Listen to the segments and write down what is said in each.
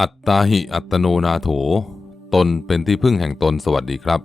อัตตาหิอัตโนนาโถ ตนเป็นที่พึ่งแห่งตนสวัสดีครับ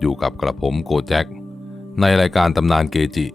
อยู่กับกระผมโกแจ็ค ในรายการตำนานเกจิ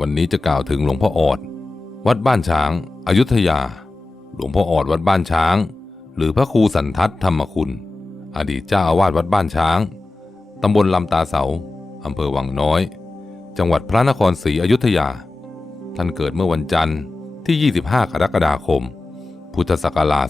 วันนี้จะกล่าวถึงหลวงพ่อออด วัดบ้านช้างอยุธยา หลวงพ่อออดวัดบ้านช้าง หรือพระครูสันทัศธรรมคุณ อดีตเจ้าอาวาสวัดบ้านช้างตำบลลำตาเสาอำเภอวังน้อย จังหวัดพระนครศรีอยุธยา ท่านเกิดเมื่อวันจันทร์ที่ 25 กรกฎาคม พุทธศักราช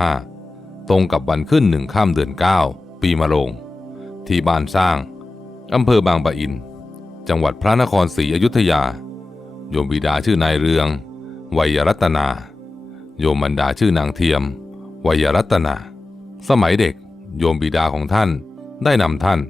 2435 ตรงกับวันขึ้นหนึ่งข้ามเดือน 9 ปีมะโรง ที่บ้านสร้าง อำเภอบางปะอิน จังหวัดพระนครศรีอยุธยา โยมบิดาชื่อนายเรือง วัยรัตนา โยมมันดาชื่อนางเทียม วัยรัตนา สมัยเด็กโยมบิดาของท่านได้นำท่าน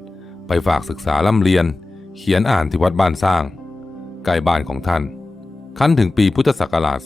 ไปฝากศึกษาล่ำเรียน เขียนอ่านที่วัดบ้านสร้างใกล้บ้านของท่าน คั้นถึงปีพุทธศักราช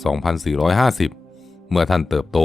2450 เมื่อท่านเติบโต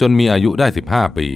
จนมีอายุได้ 15 ปี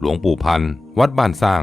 หลวงปู่พันธ์วัดบ้านสร้าง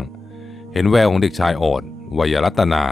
เห็นแววของเด็กชายออดวัยรัตนา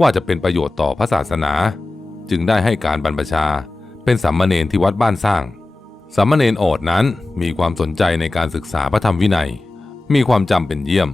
ว่าจะเป็นประโยชน์ต่อพระศาสนา จึงได้ให้การบรรพชา เป็นสัมมาเนนที่วัดบ้านสร้างสัมมาเนนออดนั้นมีความสนใจในการศึกษาพระธรรมวินัย มีความจำเป็นเยี่ยม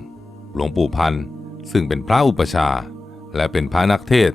หลวงปู่พันธ์ซึ่งเป็นพระอุปชา และเป็นพระนักเทศ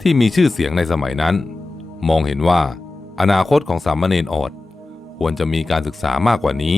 ที่มีชื่อเสียงในสมัยนั้น มองเห็นว่า อนาคตของสามเณรออด ควรจะมีการศึกษามากกว่านี้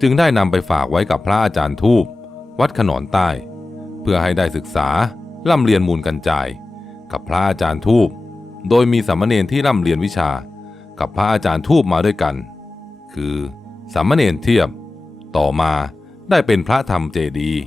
จึงได้นำไปฝากไว้กับพระอาจารย์ทูบวัดขนอนใต้ เพื่อให้ได้ศึกษาล่ำเรียนมูลกันจายกับพระอาจารย์ทูบโดยมีสามเณรที่ร่ำเรียนวิชากับพระอาจารย์ทูบมาด้วยกัน คือสามเณรเทียบ ต่อมาได้เป็นพระธรรมเจดีย์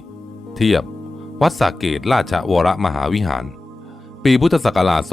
เทียบ วัดสาเกตราชวรมหาวิหาร ปีพุทธศักราช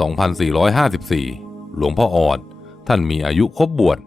2454 หลวงพ่อออด ท่านมีอายุครบบวช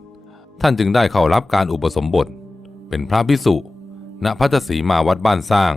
ท่านจึงได้เข้ารับการอุปสมบท เป็นพระพิสุณพัทสีมาวัดบ้านสร้าง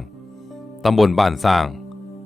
ตำบลบ้านสร้าง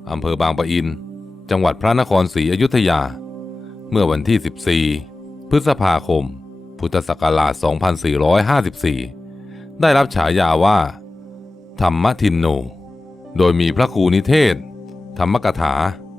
อำเภอบางปะอิน จังหวัดพระนครศรีอยุธยา เมื่อวันที่ 14 พฤษภาคม พุทธศักราช 2454 ได้รับฉายาว่า ธรรมทินโน โดยมีพระครูนิเทศ ธรรมกถา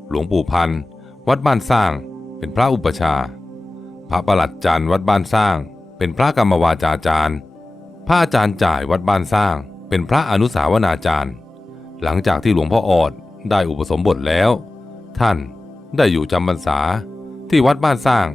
หลวงปู่พันธ์ วัดบ้านสร้าง เป็นพระอุปชา พระประหลัดจันทร์วัดบ้านสร้าง เป็นพระกรรมวาจาจารย์ พระอาจารย์จ่ายวัดบ้านสร้าง เป็นพระอนุสาวนาจารย์ หลังจากที่หลวงพ่อออดได้อุปสมบทแล้ว ท่านได้อยู่จำพรรษาที่วัดบ้านสร้าง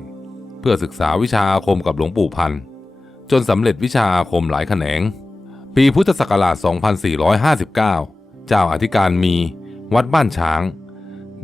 เพื่อศึกษาวิชาอาคมกับหลวงปู่พันธ์จนสำเร็จวิชาอาคมหลายแขนง ปีพุทธศักราช 2459 เจ้าอธิการมีวัดบ้านช้าง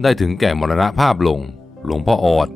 ได้ถึงแก่มรณภาพลง หลวงพ่อออด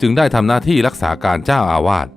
จึงได้ทำหน้าที่รักษาการเจ้าอาวาส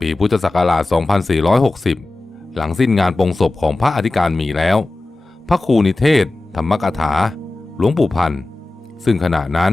ปีพุทธศักราช 2460 หลังสิ้นงานปงศพของพระอธิการมีแล้ว พระครูนิเทศ ธรรมกถา หลวงปู่พันธ์ซึ่งขณะนั้น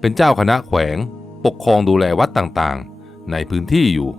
เป็นเจ้าคณะแขวง ปกครองดูแลวัดต่างๆ ในพื้นที่อยู่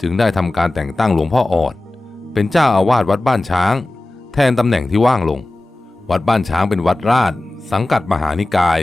จึงได้ทำการแต่งตั้งหลวงพ่อออด เป็นเจ้าอาวาสวัดบ้านช้าง แทนตำแหน่งที่ว่างลง วัดบ้านช้างเป็นวัดราช สังกัดมหานิกาย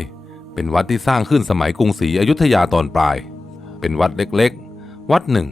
เป็นวัดที่สร้างขึ้นสมัยกรุงศรีอยุธยาตอนปลาย เป็นวัดเล็กๆ วัดหนึ่ง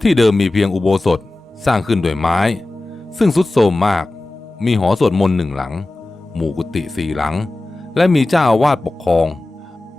ที่เดิมมีเพียงอุโบสถสร้างขึ้นด้วยไม้ ซึ่งสุดโทรมมาก มีหอสวดมนต์หนึ่งหลัง หมู่กุฏิสี่หลัง และมีเจ้าอาวาสปกครอง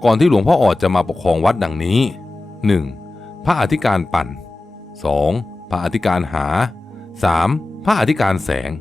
ก่อนที่หลวงพ่อออดจะมาปกครองวัดดังนี้ 1. พระอธิการปั่น 2. พระอธิการหา 3. พระอธิการแสง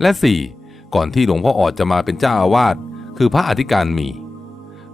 และ 4. ก่อนที่หลวงพ่อออดจะมาเป็นเจ้าอาวาสคือพระอธิการมี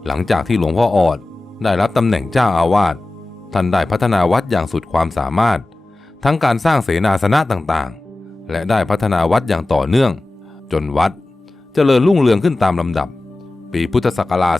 หลังจากที่หลวงพ่อออดได้รับตำแหน่งเจ้าอาวาสท่านได้พัฒนาวัดอย่างสุดความสามารถ ทั้งการสร้างเสนาสนะต่างๆ และได้พัฒนาวัดอย่างต่อเนื่อง จนวัดเจริญรุ่งเรืองขึ้นตามลำดับ ปีพุทธศักราช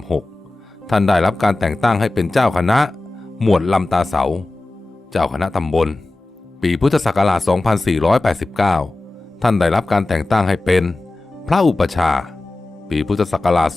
2476 ท่านได้รับการแต่งตั้งให้เป็นเจ้าคณะ หมวดลำตาเสา เจ้าคณะตำบล ปีพุทธศักราช 2489 ท่านได้รับการแต่งตั้งให้เป็น พระอุปชา ปีพุทธศักราช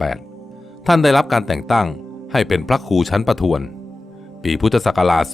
2498 ท่านได้รับการแต่งตั้งให้เป็นพระครูชั้นประทวน ปีพุทธศักราช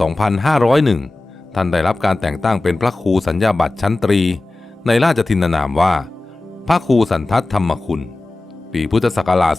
2501 ท่านได้รับการแต่งตั้งเป็นพระครูสัญญาบัตรชั้นตรี ในราชทินนามว่า พระครูสันทัศธรรมคุณ ปีพุทธศักราช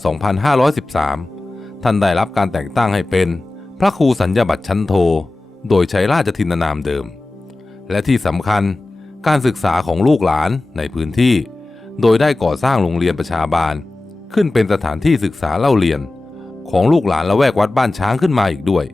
2513 ท่านได้รับการแต่งตั้งให้เป็นพระครูสัญญาบัตรชั้นโท โดยใช้ราชทินนามเดิม และที่สำคัญการศึกษาของลูกหลานในพื้นที่ โดยได้ก่อสร้างโรงเรียนประชาบาล ขึ้นเป็นสถานที่ศึกษาเล่าเรียน ของลูกหลานละแวกวัดบ้านช้างขึ้นมาอีกด้วย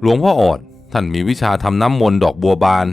หลวงพ่อออดท่านมีวิชาทำน้ำมนต์ดอกบัวบาน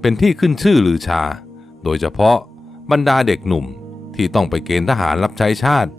เป็นที่ขึ้นชื่อลือชา โดยเฉพาะบรรดาเด็กหนุ่มที่ต้องไปเกณฑ์ทหารรับใช้ชาติ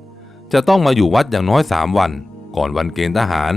จะต้องมาอยู่วัดอย่างน้อยสามวัน ก่อนวันเกณฑ์ทหาร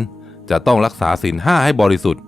จะต้องรักษาศีลห้าให้บริสุทธิ์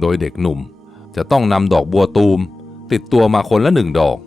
โดยเด็กหนุ่มจะต้องนำดอกบัวตูม ติดตัวมาคนละหนึ่งดอก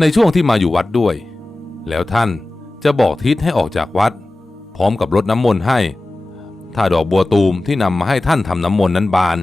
ในช่วงที่มาอยู่วัดด้วย แล้วท่านจะบอกทิศให้ออกจากวัด พร้อมกับรดน้ำมนต์ให้ ถ้าดอกบัวตูมที่นำมาให้ท่านทำน้ำมนต์นั้นบาน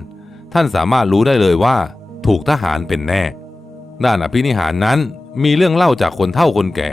ท่านสามารถรู้ได้เลยว่า ถูกทหารเป็นแน่ ด้านอภินิหารนั้นมีเรื่องเล่าจากคนเฒ่าคนแก่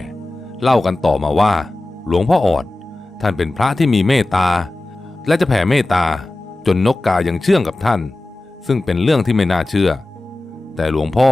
เล่ากันต่อมาว่า หลวงพ่อออด ท่านเป็นพระที่มีเมตตา และจะแผ่เมตตาจนนกกายังเชื่องกับท่าน ซึ่งเป็นเรื่องที่ไม่น่าเชื่อ แต่หลวงพ่อ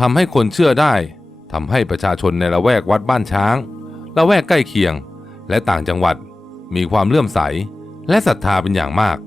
ทำให้คนเชื่อได้ ทำให้ประชาชนในละแวกวัดบ้านช้าง ละแวกใกล้เคียง และต่างจังหวัดมีความเลื่อมใส และศรัทธาเป็นอย่างมาก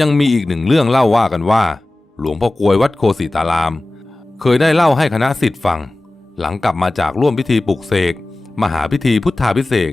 ยังมีอีกหนึ่งเรื่องเล่าว่ากันว่า หลวงพ่อกลวยวัดโคสิตาราม เคยได้เล่าให้คณะสิทธิ์ฟัง หลังกลับมาจากร่วมพิธีปลุกเสก มหาพิธีพุทธาพิเศษ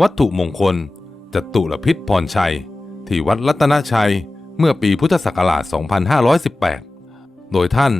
วัตถุมงคลจตุรพิษพรชัย ที่วัดรัตนชัยเมื่อปีพุทธศักราช 2518 โดยท่าน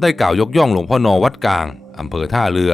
ได้กล่าวยกย่องหลวงพ่อนอวัดกลาง อำเภอท่าเรือ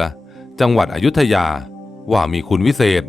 จังหวัดอยุธยาว่ามีคุณวิเศษ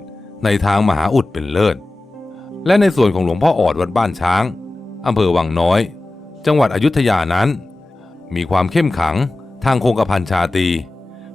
ในทางมหาอุดเป็นเลิศ และในส่วนของหลวงพ่อออดวัดบ้านช้าง อำเภอวังน้อย จังหวัดอยุธยานั้น มีความเข้มขังทางโครงกระพันชาตี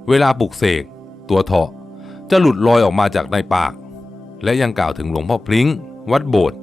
เวลาปลุกเสก ตัวเถาะจะหลุดลอยออกมาจากในปาก และยังกล่าวถึงหลวงพ่อพลิ้ง วัดโบสถ์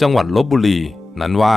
จังหวัดลบบุรี นั้นว่า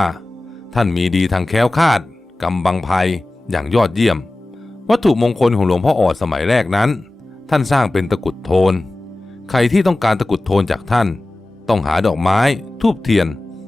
ท่านมีดีทางแค้วคาดกำบังภัยอย่างยอดเยี่ยม วัตถุมงคลของหลวงพ่อออดสมัยแรกนั้น ท่านสร้างเป็นตะกุดโทน ใครที่ต้องการตะกุดโทนจากท่าน ต้องหาดอกไม้ ทูบเทียน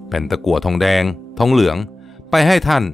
แผ่นตะกั่วทองแดง ทองเหลือง ไปให้ท่าน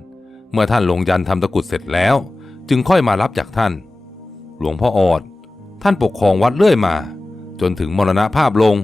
เมื่อท่านลงยันทำตะกุดเสร็จแล้ว จึงค่อยมารับจากท่าน หลวงพ่อออด ท่านปกครองวัดเรื่อยมา จนถึงมรณภาพลง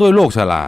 ด้วยโรคชรา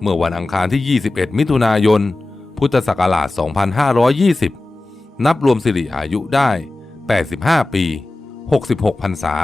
เมื่อวันอังคารที่ 21 มิถุนายน พุทธศักราช 2520 นับรวมสิริอายุได้ 85 ปี 66พรรษา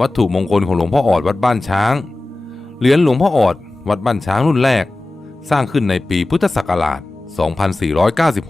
วัตถุมงคลของหลวงพ่อออดวัดบ้านช้าง เหรียญหลวงพ่อออดวัดบ้านช้างรุ่นแรก สร้างขึ้นในปีพุทธศักราช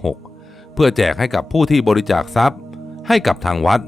2496 เพื่อแจกให้กับผู้ที่บริจาคทรัพย์ให้กับทางวัด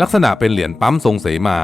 ลักษณะเป็นเหรียญปั๊มทรงเสมา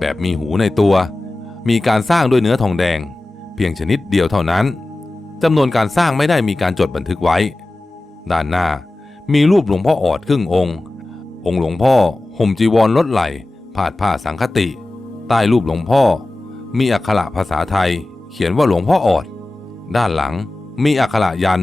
แบบมีหูในตัว มีการสร้างด้วยเนื้อทองแดง เพียงชนิดเดียวเท่านั้นจำนวนการสร้างไม่ได้มีการจดบันทึกไว้ ด้านหน้ามีรูปหลวงพ่อออดครึ่งองค์ องค์หลวงพ่อห่มจีวรลดไหลผาดผ้าสังคติ ใต้รูปหลวงพ่อ มีอักขระภาษาไทย เขียนว่าหลวงพ่อออด ด้านหลังมีอักขระยัน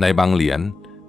ในบางเหรียญ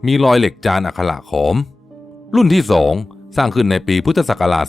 มีรอยเหล็กจานอักขระขอม รุ่นที่สองสร้างขึ้นในปีพุทธศักราช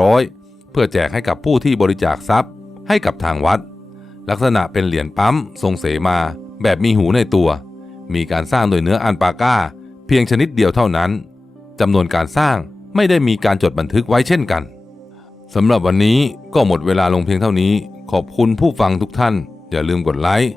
2500 เพื่อแจกให้กับผู้ที่บริจาคทรัพย์ให้กับทางวัด ลักษณะเป็นเหรียญปั๊มทรงเสมาแบบมีหูในตัว มีการสร้างโดยเนื้ออันปาก้า เพียงชนิดเดียวเท่านั้น จำนวนการสร้างไม่ได้มีการจดบันทึกไว้เช่นกันสำหรับวันนี้ก็หมดเวลาลงเพียงเท่านี้ ขอบคุณผู้ฟังทุกท่าน อย่าลืมกดไลค์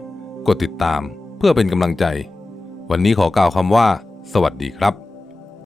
กดติดตาม เพื่อเป็นกำลังใจ วันนี้ขอกล่าวคำว่า สวัสดีครับ